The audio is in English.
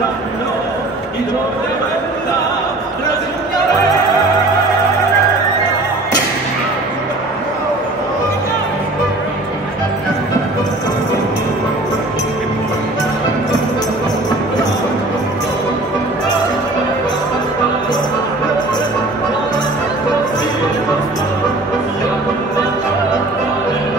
Santo, y no te vendas.